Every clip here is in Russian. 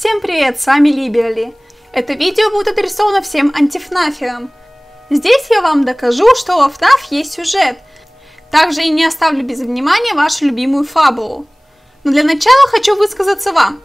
Всем привет, с вами Либерли. Это видео будет адресовано всем антифнаферам. Здесь я вам докажу, что у ФНАФ есть сюжет. Также и не оставлю без внимания вашу любимую фабулу. Но для начала хочу высказаться вам.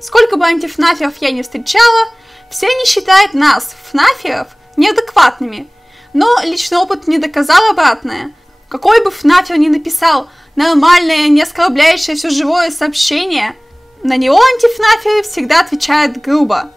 Сколько бы антифнаферов я не встречала, все они считают нас, фнаферов, неадекватными. Но личный опыт не доказал обратное. Какой бы фнафер ни написал нормальное, не оскорбляющее все живое сообщение – на него антифнаферы всегда отвечают грубо.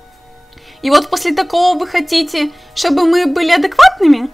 И вот после такого вы хотите, чтобы мы были адекватными?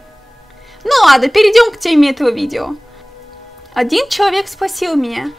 Ну ладно, перейдем к теме этого видео. Один человек спросил меня,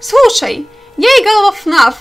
слушай, я играл во FNAF,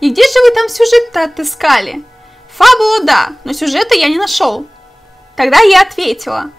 и где же вы там сюжет-то отыскали? Фабула да, но сюжета я не нашел. Тогда я ответила,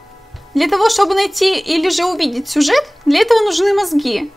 для того, чтобы найти или же увидеть сюжет, для этого нужны мозги.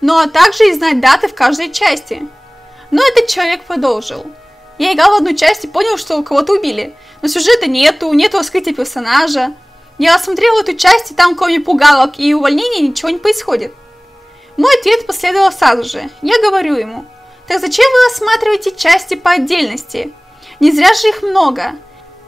Ну а также и знать даты в каждой части. Но этот человек продолжил. Я играл в одну часть и понял, что кого-то убили. Но сюжета нету, нету раскрытия персонажа. Я осмотрел эту часть, и там кроме пугалок и увольнений ничего не происходит. Мой ответ последовал сразу же. Я говорю ему, так зачем вы рассматриваете части по отдельности? Не зря же их много.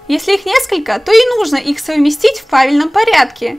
Если их несколько, то и нужно их совместить в правильном порядке.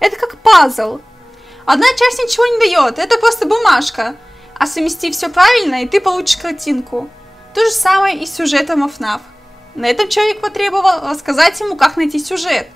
Это как пазл. Одна часть ничего не дает, это просто бумажка а совмести все правильно, и ты получишь картинку. То же самое и с сюжетом FNAF. На этом человек потребовал рассказать ему, как найти сюжет.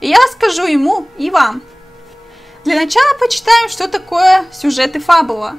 И я расскажу ему и вам. Для начала почитаем, что такое сюжет и фабула.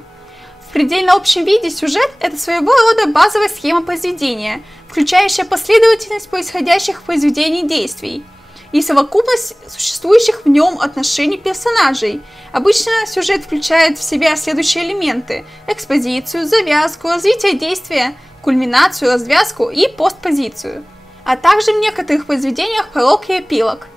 В предельно общем виде сюжет – это своего рода базовая схема произведения, включающая последовательность происходящих в произведении действий – и совокупность существующих в нем отношений персонажей. Обычно сюжет включает в себя следующие элементы – экспозицию, завязку, развитие действия, кульминацию, развязку и постпозицию. А также в некоторых произведениях пролог и эпилог.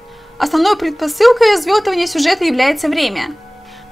Основной предпосылкой развертывания сюжета является время.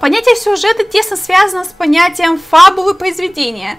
Понятие сюжета тесно связано с понятием фабулы произведения.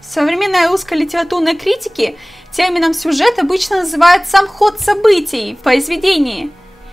В современной русской литературной критике Термином сюжет обычно называют сам ход событий в произведении,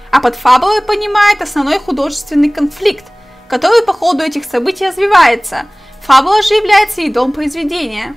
а под фабулой понимает основной художественный конфликт, который по ходу этих событий развивается. Фабула же является идом произведения.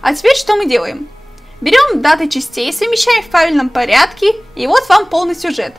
А теперь что мы делаем? Берем даты частей, совмещаем в правильном порядке, и вот вам полный сюжет.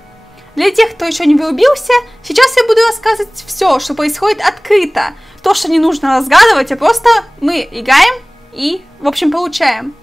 Для тех, кто еще не врубился, сейчас я буду рассказывать все, что происходит открыто. То, что не нужно разгадывать, а просто мы играем и, в общем, получаем.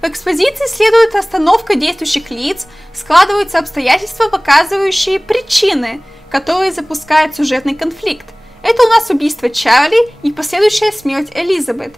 В экспозиции следует остановка действующих лиц, складываются обстоятельства, показывающие причины, которые запускают сюжетный конфликт. Это у нас убийство Чарли и последующая смерть Элизабет.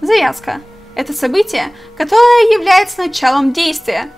Завязка. Это событие, которое является началом действия.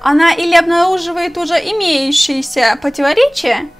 Она или обнаруживает уже имеющиеся противоречия,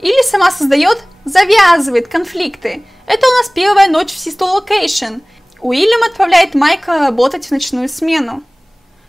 или сама создает, завязывает конфликты. Это у нас первая ночь в Систол Location – Уильям отправляет Майка работать в ночную смену.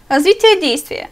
Развитие действия.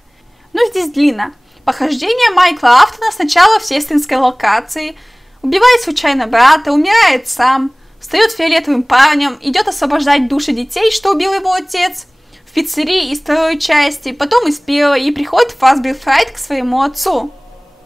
Ну, здесь длинно. Похождение Майкла Афтона сначала в сестринской локации, убивает случайно брата, умирает сам, встает фиолетовым парнем, идет освобождать души детей, что убил его отец, в пиццерии из второй части, потом из первой, и приходит в Фасбер Фрайт к своему отцу,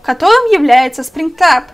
которым является Спрингтрап.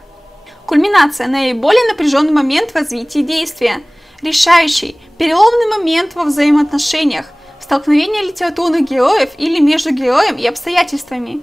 Кульминация – наиболее напряженный момент в развитии действия – решающий, переломный момент во взаимоотношениях, столкновение литературных героев или между героем и обстоятельствами.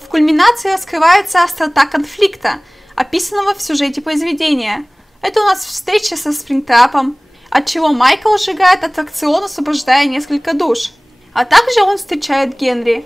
В кульминации раскрывается острота конфликта, описанного в сюжете произведения. Это у нас встреча со Спрингтрапом, от чего Майкл сжигает аттракцион, освобождая несколько душ. А также он встречает Генри.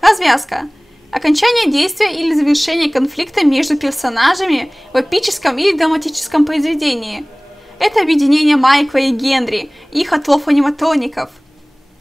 Развязка. Окончание действия или завершение конфликта между персонажами в эпическом или драматическом произведении – это объединение Майкла и Генри, их отлов-аниматроников.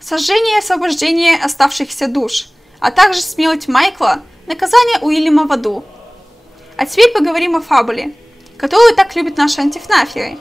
Сожжение и освобождение оставшихся душ, а также смерть Майкла, наказание Уильяма в аду. А теперь поговорим о фабуле, которую так любят наши антифнаферы.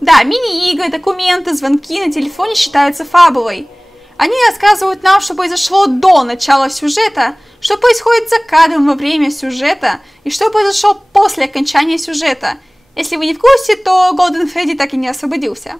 Да, мини-игры, документы, звонки на телефоне считаются фабулой. Они рассказывают нам, что произошло до начала сюжета, что происходит за кадром во время сюжета и что произошло после окончания сюжета – если вы не в курсе, то Голден Фредди так и не освободился.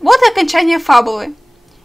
Вот и окончание фабулы.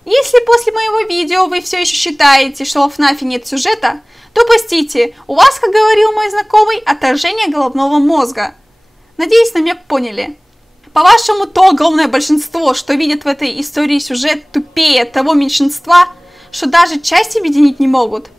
Если после моего видео вы все еще считаете, что в FNAF нет сюжета, то простите, у вас, как говорил мой знакомый, отторжение головного мозга. Надеюсь, намек поняли. По-вашему, то огромное большинство, что видят в этой истории сюжет, тупее того меньшинства, что даже часть объединить не могут.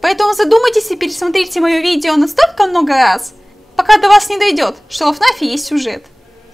Поэтому задумайтесь и пересмотрите мое видео настолько много раз, пока до вас не дойдет, что в FNAF есть сюжет.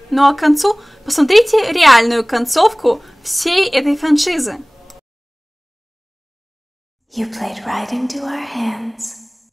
Ну а к концу посмотрите реальную концовку всей этой франшизы. You played right into our hands.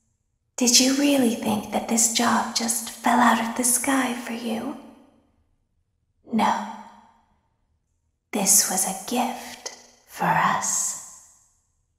Did you really think that this job just fell out of the sky for you? No. This was a gift for us.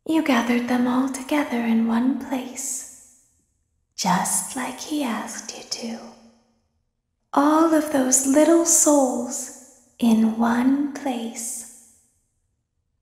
You gathered them all together in one place, just like he asked you to. All of those little souls in one place,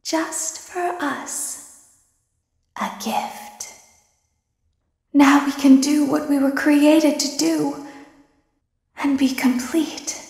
just for us. A gift. Now we can do what we were created to do and be complete.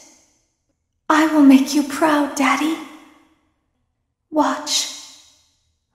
I will make you proud, Daddy. Watch,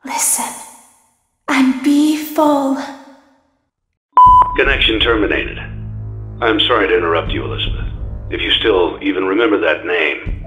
listen, and be full. Terminated. I'm sorry to interrupt you, Elizabeth, if you still even remember that name.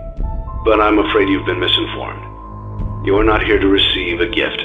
But I'm afraid you've been misinformed. You are not here to receive a gift,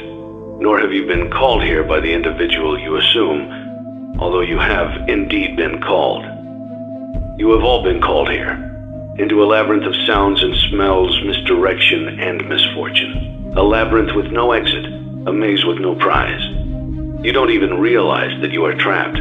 nor have you been called here by the individual you assume, although you have indeed been called. You have all been called here, into a labyrinth of sounds and smells, misdirection, and misfortune. A labyrinth with no exit, a maze with no prize. You don't even realize that you are trapped.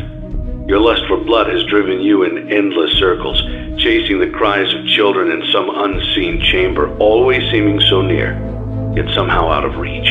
Your lust for blood has driven you in endless circles, chasing the cries of children in some unseen chamber, always seeming so near, yet somehow out of reach.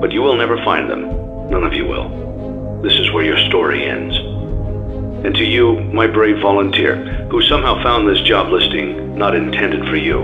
But you will never find them. None of you will. This is where your story ends. And to you, my brave volunteer, who somehow found this job listing not intended for you.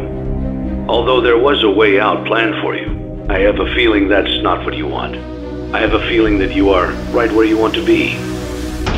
Although there was a way out planned for you, I have a feeling that's not what you want. I have a feeling that you are right where you want to be.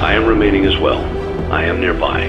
I am remaining as well. I am nearby.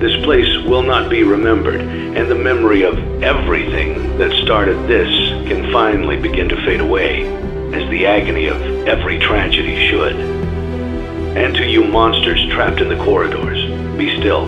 This place will not be remembered, and the memory of everything that started this can finally begin to fade away, as the agony of every tragedy should. And to you monsters trapped in the corridors, be still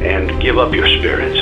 and give up your spirits.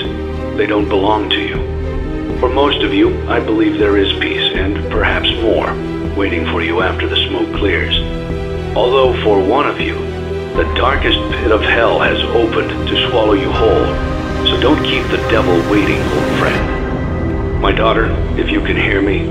They don't belong to you. For most of you, I believe there is peace, and perhaps more, waiting for you after the smoke clears. Although for one of you, the darkest pit of hell has opened to swallow you whole. So don't keep the devil waiting, old friend. My daughter, if you can hear me,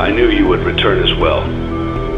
I knew you would return as well.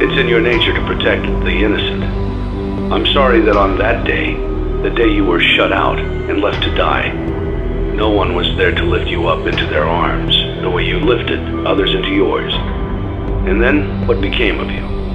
It's in your nature to protect the innocent. I'm sorry that on that day, the day you were shut out and left to die, no one was there to lift you up into their arms the way you lifted others into yours. And then, what became of you?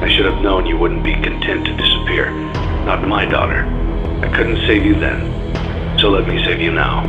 I should have known you wouldn't be content to disappear. Not my daughter. I couldn't save you then. So let me save you now.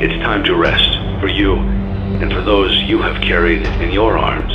It's time to rest for you and for those you have carried in your arms.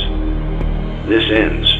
This ends,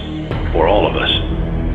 for all of us,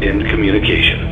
in communication.